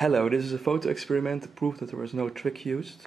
Hello, this is a photo experiment to prove that there was no trick used.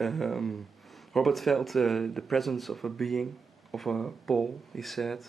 Um, Robbert felt uh, the presence of a being, of a Paul, he said.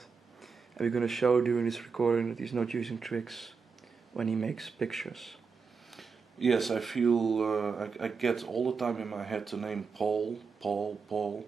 And we're going to show during this recording that he's not using tricks when he makes pictures. Yes, I feel uh, I, I get all the time in my head the name Paul, Paul, Paul.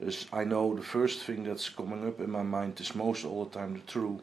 Is I know the first thing that's coming up in my mind is most all the time the true.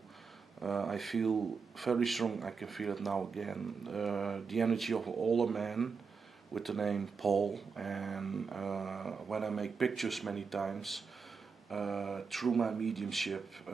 Uh, I feel very strong. I can feel it now again. Uh, the energy of an older man with the name Paul, and uh, when I make pictures many times uh, through my mediumship, uh,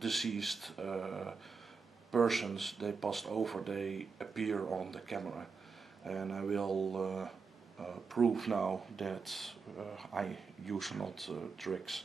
deceased uh, persons they passed over, they appear on the camera, and I will prove now that I use not tricks.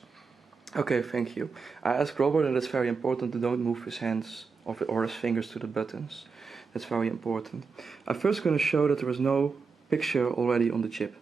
Okay, thank you. I asked Robbert, and it's very important to don't move his hands or his fingers to the buttons. That's very important. I'm first going to show that there is no picture already on the chip.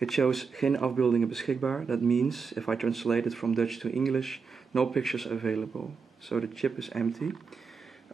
It shows geen afbeeldingen beschikbaar. That means, if I translate it from Dutch to English, no pictures available. So the chip is empty.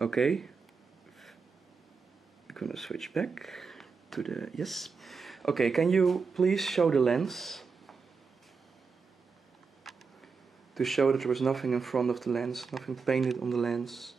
Okay. I'm gonna switch back to the, yes. Okay, can you please show the lens? To show that there was nothing in front of the lens, nothing painted on the lens.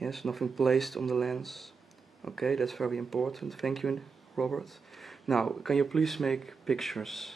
Yes, nothing placed on the lens. Okay, that's very important. Thank you. Robbert. Now, can you please make pictures?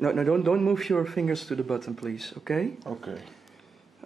No, no, don't don't move your fingers to the button, please. Okay. Okay.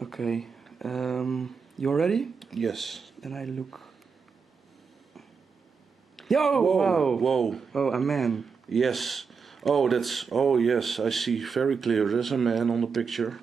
Okay. Um, you ready? Yes. Then I look. Yo! Whoa! Wow. Whoa! Oh, a man. Yes. Oh, that's. Oh, yes. I see very clear. There's a man on the picture.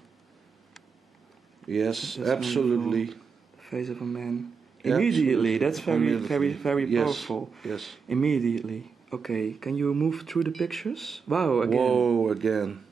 Yes, That's absolutely. The face of a man. Immediately. That's very, Immediately. very, very Yes. powerful. Yes. Immediately. Okay. Can you move through the pictures? Wow. Again. Whoa! Again.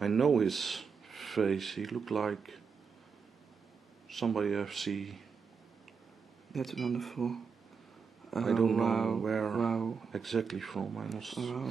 I know his face. He looked like somebody I've seen. That's wonderful. I Oh, don't know where Wow. exactly from. I must. Wow.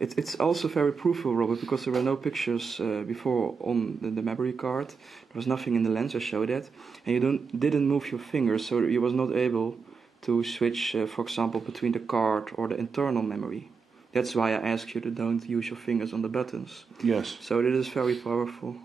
It's it's also very proofable, Robbert, because there were no pictures uh, before on the, the memory card. There was nothing in the lens. I showed that, and you don't didn't move your fingers, so you was not able to switch, uh, for example, between the card or the internal memory. That's why I ask you to don't use your fingers on the buttons. Yes. So that is very powerful.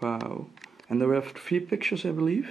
Wow. And there were three pictures, I believe.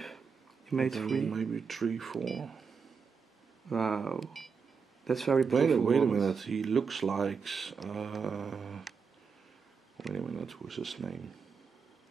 You made three. Maybe three, four. Wow. That's very Wait powerful. a, wait a minute. He looks like. Uh, wait a minute. Who's his name?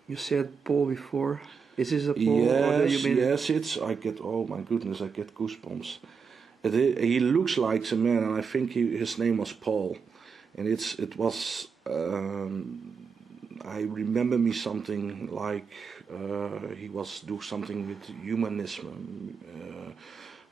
You said Paul before. Is this a Paul? or do you Yes, mean yes. It's. I get. Oh my goodness! I get goosebumps. It, he looks like a man, and I think he, his name was Paul, and it's. It was. Um, I remember me something like uh, he was do something with humanism uh,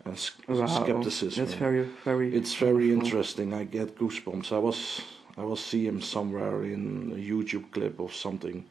and Wow, skepticism. That's very, very. It's very interesting. I get goosebumps. I was I was see him somewhere in a YouTube clip or something.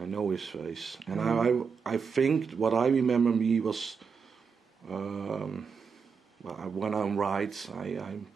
I know his face, and I, I I think what I remember me was. Um, well, I- when I'm right, I, I'm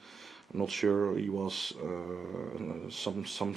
not sure he was uh, some some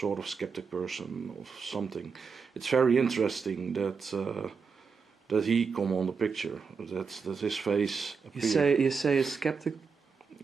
sort of skeptic person or something. It's very interesting that uh, that he come on the picture. That that his face. You say you say a skeptic.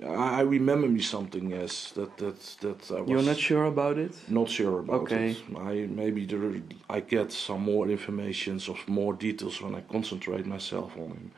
I remember me something. Yes, that that that I was You're not sure about it. not sure about Okay. it. I maybe there, I get some more information of more details when I concentrate myself on him.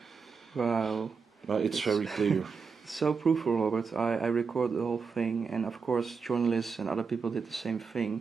Wow. But it's It's- very clear. So proofful, Robbert. I, I record the whole thing, and of course, journalists and other people did the same thing.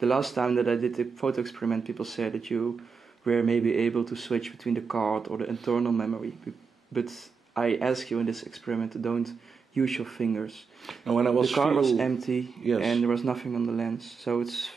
The last time that I did the photo experiment, people said that you were maybe able to switch between the card or the internal memory. But I ask you in this experiment don't use your fingers. and when I was the car was empty, Yes. and there was nothing on the lens, so it's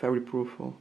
very proofful.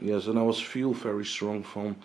yes, and I was feel very strong from.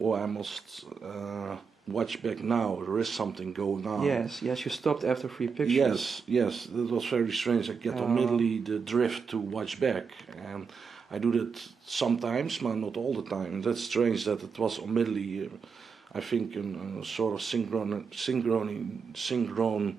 Oh, I must uh, watch back now. There is something going on. Yes, yes, you stopped after three pictures. Yes, yes, that was very strange. I get Oh. immediately the drift to watch back, and I do that sometimes, but not all the time. That's strange that it was immediately, uh, I think, in, a sort of synchron, synchron, synchron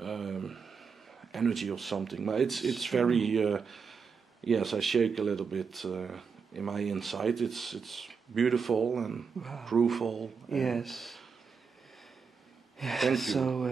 um, energy or something. But it's it's very, uh, yes, I shake a little bit uh, in my inside. It's it's beautiful and wow. fruitful. yes. Yes. Thank you. So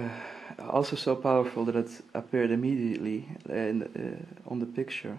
uh, also so powerful that it appeared immediately in, uh, on the picture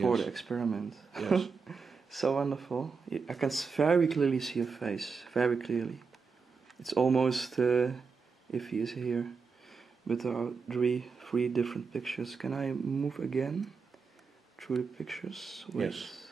for yes. the experiment. Yes. so wonderful. I can very clearly see your face, very clearly. It's almost uh, if he is here, but our three, three different pictures. Can I move again through the pictures? Yes.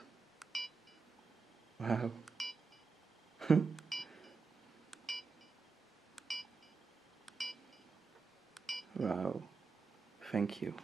Wow. wow. Thank you.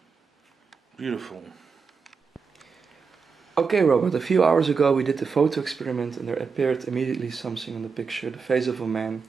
Beautiful. Okay, Robbert, a few hours ago we did the photo experiment and there appeared immediately something on the picture, the face of a man.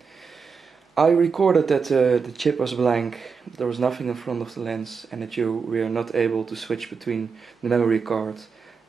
I recorded that uh, the chip was blank, there was nothing in front of the lens, and that you were not able to switch between the memory card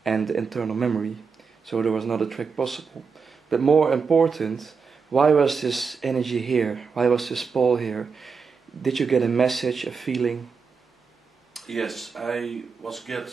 and the internal memory, so there was not a track possible. But more important, why was this energy here? Why was this Paul here? Did you get a message, a feeling? Yes, I was get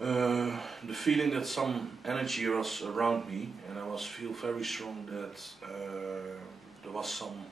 uh, the feeling that some energy was around me and I was feel very strong that uh, there was some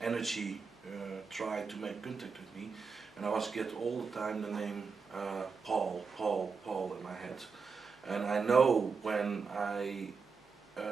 energy uh, to make contact with me and I was get all the time the name uh, Paul, Paul, Paul in my head and I know when I uh,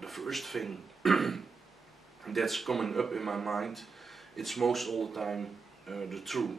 the first thing that's coming up in my mind it's most all the time the truth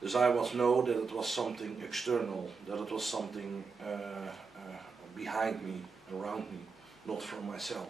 Dus I was know that it was something external, that it was something uh, uh, behind me, around me, not from myself.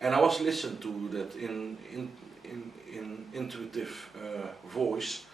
And I was listened to that in in in, in intuitive uh, voice.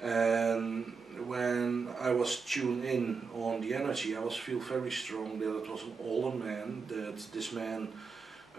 And when I was tuned in on the energy, I was feel very strong that it was an older man. That this man,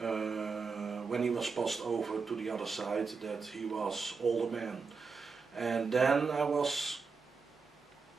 uh, when he was passed over to the other side, that he was older man. And then I was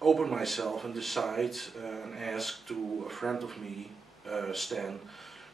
open myself and decide uh, and ask to a friend of me, uh, Stan,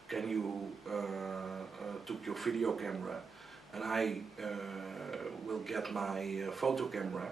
can you uh, uh took your video camera and I uh, will get my uh, photo camera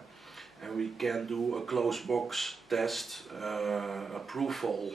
and we can do a close box test, a proof-hole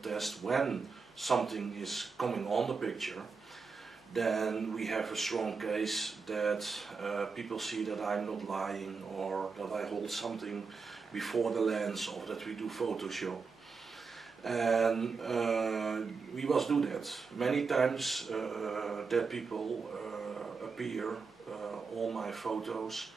test when something is coming on the picture then we have a strong case that uh, people see that I'm not lying or that I hold something before the lens or that we do Photoshop. And uh, we must do that. Many times uh, that people uh, appear uh, on my photos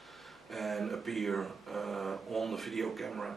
and appear uh, on the video camera.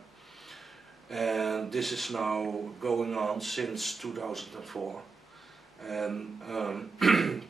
And this is now going on since 2004 and um,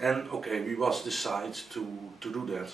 and okay, we must decide to to do that.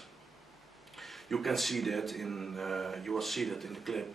You can see that in uh, you will see that in the clip.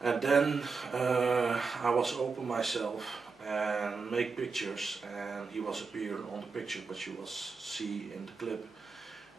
And then uh, I was open myself and make pictures, and he was appear on the picture, but you was see in the clip.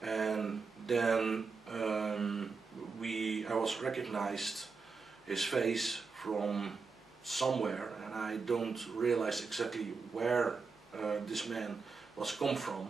And then um, we I was recognized his face from somewhere and I don't realize exactly where uh, this man was come from.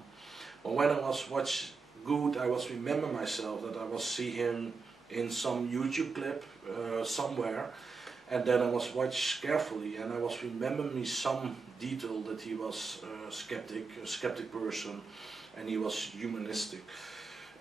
But when I was watch good, I was remember myself that I was see him in some YouTube clip uh, somewhere and then I was watch carefully and I was remember me some detail that he was a skeptic, a skeptic person and he was humanistic.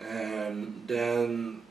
And then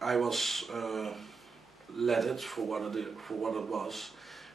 I was uh, let it for what it for what it was,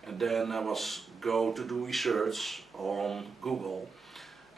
and then I was go to do research on Google,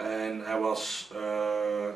and I was uh, uh,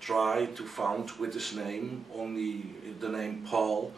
try to found with his name only the name Paul,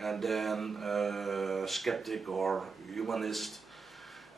and then uh, skeptic or humanist,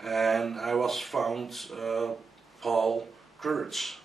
and I was found uh, Paul Kurtz.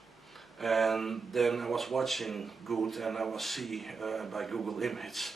And then I was watching good and I was see uh, by Google image.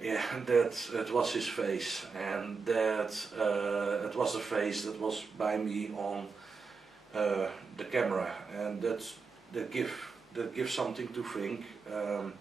Yeah, that it was his face, and that uh, it was the face that was by me on uh, the camera, and that's that give that gives something to think. Um,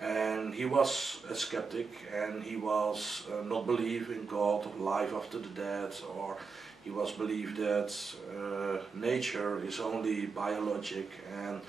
and he was a skeptic and he was uh, not believe in God or life after the dead or he was believed that uh, nature is only biologic and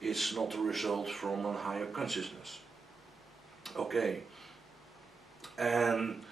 it's not a result from a higher consciousness. Okay. And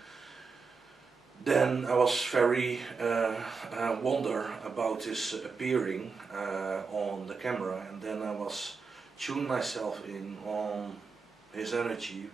then I was very uh, uh, wonder about his appearing uh, on the camera. And then I was tune myself in on his energy.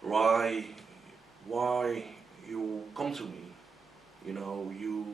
Why why you come to me? You know you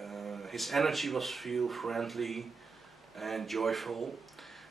uh, his energy was feel friendly and joyful.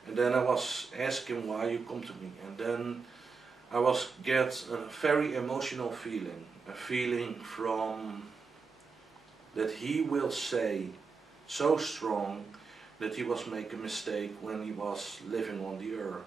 And then I was asking why you come to me. And then I was get a very emotional feeling a feeling from that he will say so strong that he was make a mistake when he was living on the earth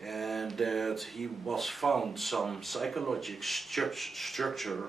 and that he was found some psychological stru structure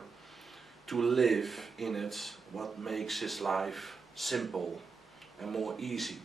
to live in it what makes his life simple and more easy.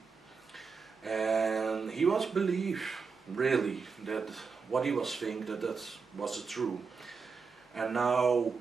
And he was believe really that what he was thinking that that was the truth and now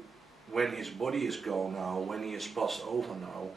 when his body is gone now when he is passed over now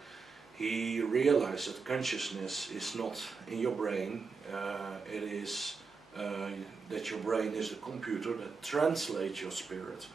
he realized that consciousness is not in your brain uh, it is uh, that your brain is the computer that translates your spirit.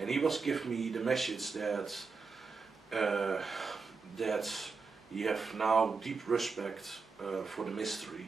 And he was giving me the message that uh, that he have now deep respect uh, for the mystery,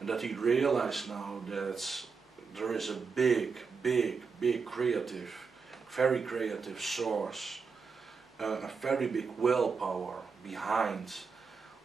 and that he realized now that there is a big, big, big creative, very creative source, a very big willpower behind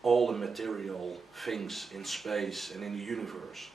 all the material things in space and in the universe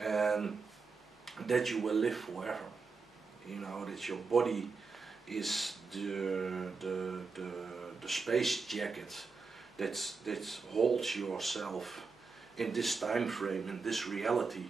and that you will live forever. You know, that your body is the, the, the, the space jacket that, that holds yourself in this time frame, in this reality,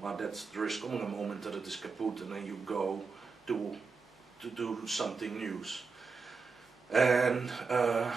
but that there is coming a moment that it is kaput and then you go to, to do something new. And uh,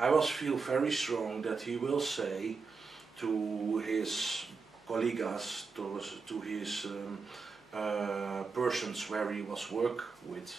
I was feel very strong that he will say to his colleagues, to, to his um, uh, persons where he was work with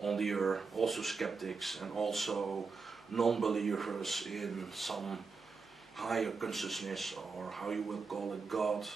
on the earth, also skeptics and also non-believers in some higher consciousness or how you will call it God,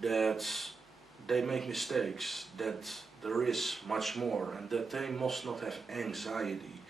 that they make mistakes, that there is much more and that they must not have anxiety.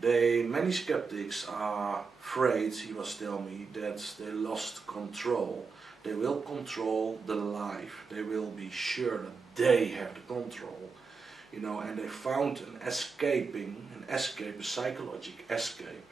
They, many skeptics are afraid, he was telling me, that they lost control they will control the life. They will be sure that they have the control. You know, and they found an escaping, an escape, a psychological escape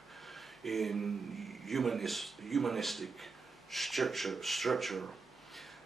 in humanist, humanistic structure, structure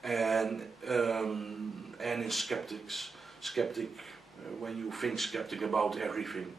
and um, and in skeptics, skeptic uh, when you think skeptic about everything,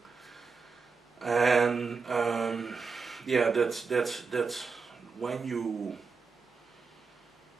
and um, yeah, that's that's that's when you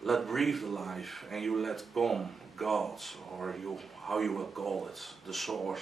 let breathe the life and you let come God or you how you will call it the source.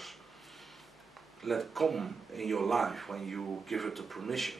Let come in your life when you give it the permission.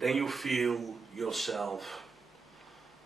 Then you feel yourself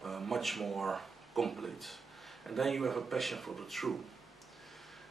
uh, much more complete and then you have a passion for the truth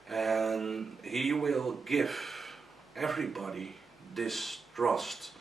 and he will give everybody this trust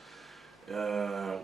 uh,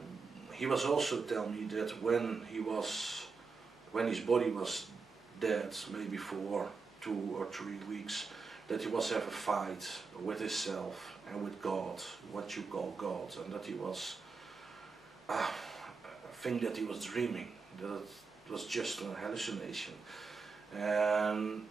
he was also telling me that when he was, when his body was dead, maybe for two or three weeks, that he was have a fight with himself and with God, what you call God, and that he was, uh, I think that he was dreaming, that it was just an hallucination. And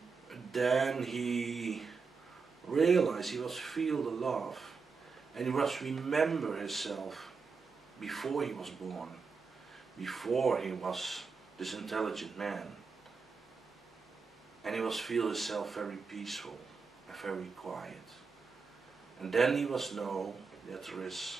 then he realized he was feel the love, and he was remember himself before he was born, before he was this intelligent man. And he was feel himself very peaceful and very quiet. And then he was know that there is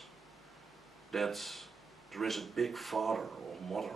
that there is a big father or mother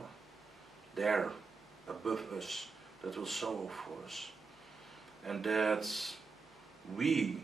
there above us that will sorrow for us. And that we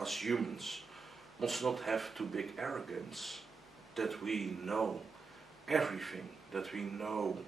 as humans must not have too big arrogance that we know everything, that we know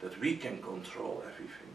that we can control everything.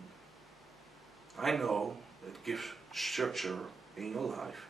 I know it gives structure in your life,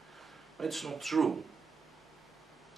but it's not true.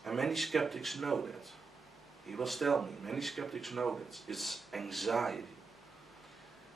And many skeptics know that. He was telling me, many skeptics know that. It's anxiety.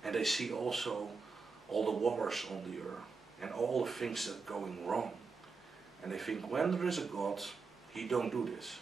And they see also all the wars on the earth and all the things that are going wrong. And they think when there is a God, he don't do this.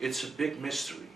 It's a big mystery.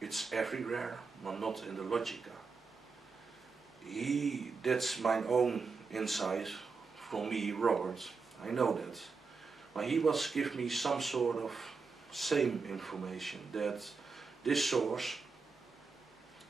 It's everywhere, but not in the logica. He, that's my own insight from me, Robbert. I know that. But he was give me some sort of same information that this source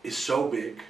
is so big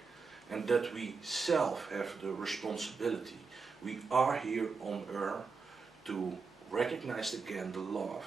and that we self have the responsibility. We are here on earth to recognize again the love,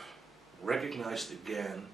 recognize again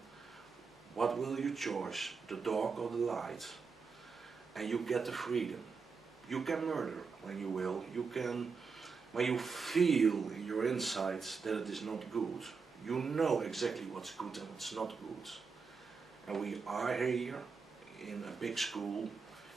what will you choose, the dark or the light, and you get the freedom. You can murder when you will, you can, when you feel in your insides that it is not good, you know exactly what's good and what's not good. And we are here in a big school,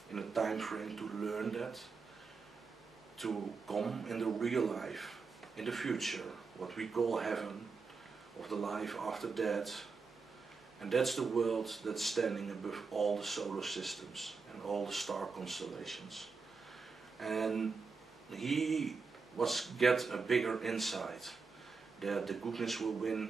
in a time frame to learn that, to come in the real life, in the future, what we call heaven, of the life after death. And that's the world that's standing above all the solar systems and all the star constellations. And he was get a bigger insight that the goodness will win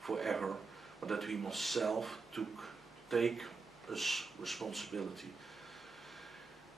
forever, but that we must self took, take us responsibility.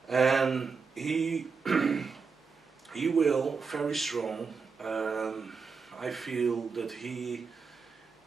And he he will very strong. Um, I feel that he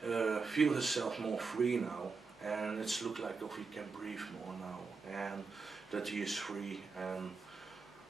uh, feel himself more free now, and it's look like if he can breathe more now, and that he is free, and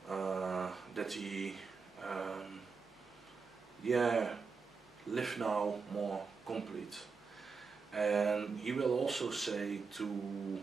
uh, that he um, yeah live now more complete. And he will also say to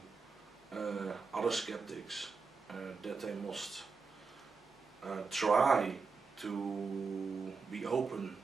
uh, other skeptics uh, that they must uh, try to be open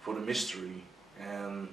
for the mystery and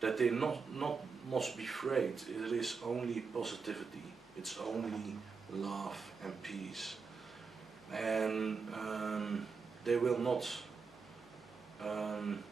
that they not, not must be afraid. It is only positivity. It's only love and peace. And um, they will not um,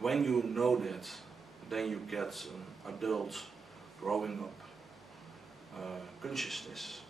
when you know that, then you get an adult growing up uh, consciousness.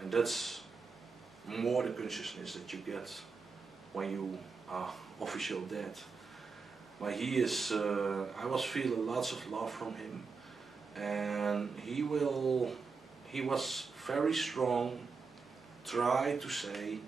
And that's more the consciousness that you get when you are official dead. But he is, uh, I was feeling lots of love from him. And he will, he was very strong, try to say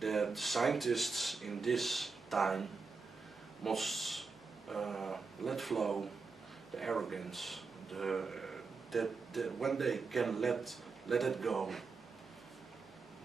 that scientists in this time must Uh, let flow the arrogance, the, that when they can let, let it go,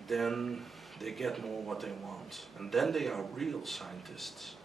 then they get more what they want. And then they are real scientists.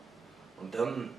And then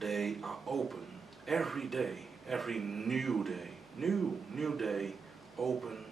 they are open every day, every new day, new, new day, open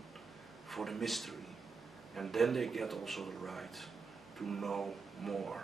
for the mystery. And then they get also the right to know more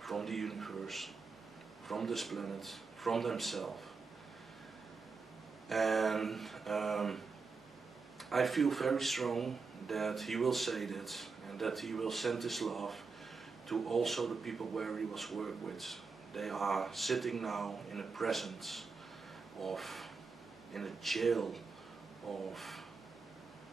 from the universe, from this planet, from themselves. And um, I feel very strong that he will say that and that he will send his love to also the people where he was worked with. They are sitting now in the presence of, in a jail of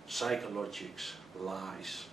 psychologics, lies.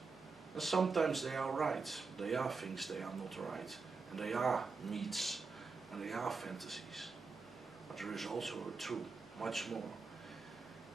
And sometimes they are right. They are things they are not right. And they are myths and they are fantasies. But there is also a truth, much more.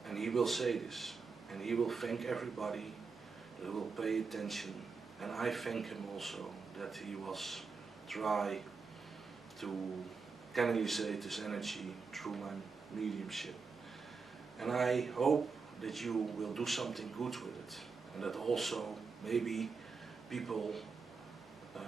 And he will say this, and he will thank everybody that will pay attention. And I thank him also that he was try to canalize his energy through my mediumship. And I hope that you will do something good with it, and that also maybe people uh,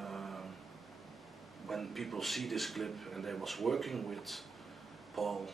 when people see this clip and they was working with Paul,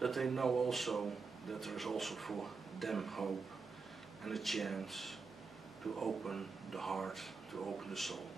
that they know also that there is also for them hope and a chance to open the heart, to open the soul.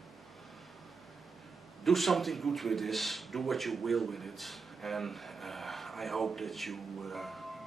Do something good with this, do what you will with it, and uh, I hope that you, uh,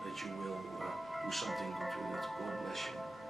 that you will uh, do something good with it. God bless you.